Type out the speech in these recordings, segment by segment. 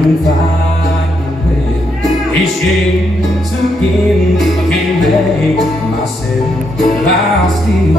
am fighting with these shades again. I can't make myself lie still.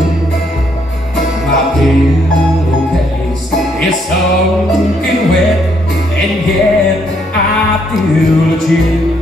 My pillowcase is soaking wet, and yet I feel a chill.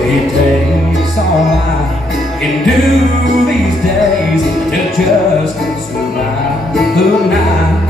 It takes all I can do these days to just survive the night.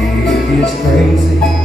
It gets crazy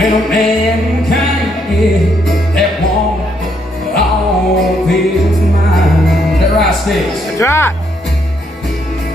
well, mankind is that one all his mind. That right sticks. That's right.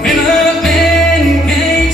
When a man can't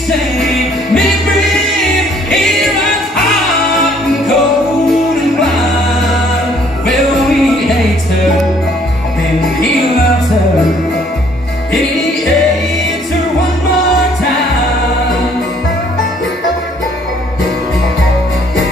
he runs hot and cold and blind. He her, he loves her.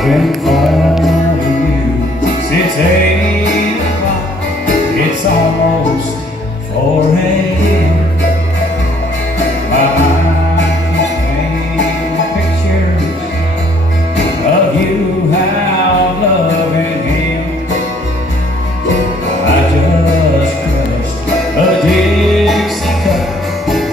Grandfather.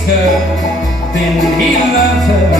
likes her, then he loves her,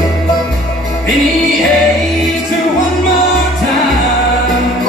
then he hates her one more time.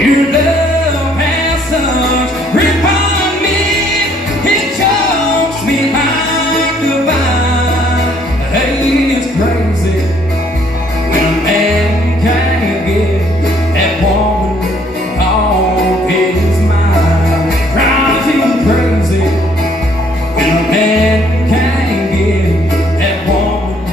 You. love